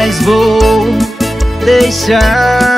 jamais vou deixar.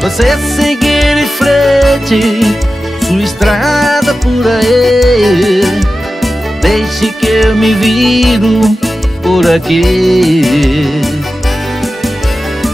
Você seguir em frente Sua estrada por aí. Deixe que eu me viro por aqui.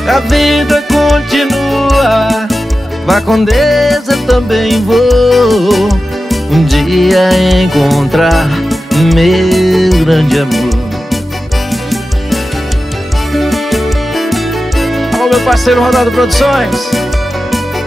A vida continua Vá com Deus, eu também vou Um dia encontrar meu grande amor Alô, meu parceiro Rodado Produções.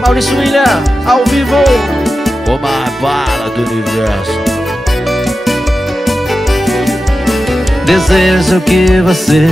Maurício William, ao vivo. Uma bala do universo. Desejo que você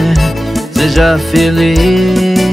seja feliz.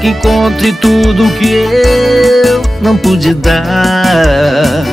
Que encontre tudo que eu não pude dar